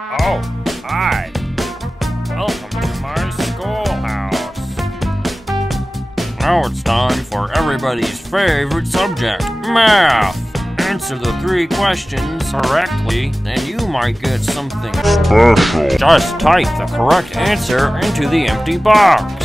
Oh, hi. Welcome to my schoolhouse. Now it's time for everybody's favorite subject, math. Answer the three questions correctly, and you might get something Special. Just type the correct answer into the empty box.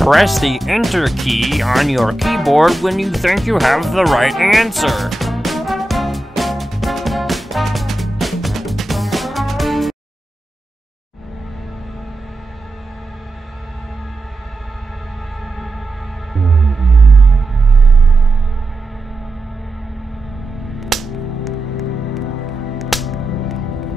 Press the Enter key on your keyboard when you think you have the right answer.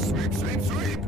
Sweep, sweep, sweep.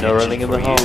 No running in the hall.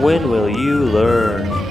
When will you learn?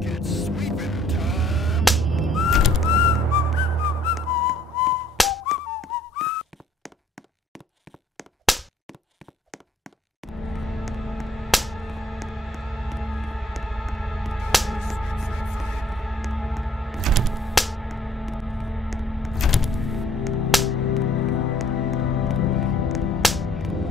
Looks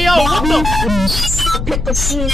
Hey yo, what the? Put the scene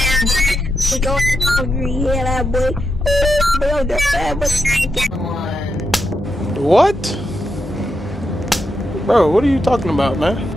We go hungry, yeah, that boy. Boy, that boy. What? Bro, what are you talking about, man?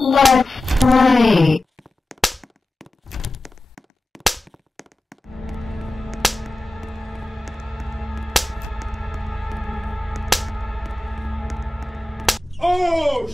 Let's play. Oh,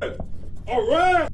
shit. All right.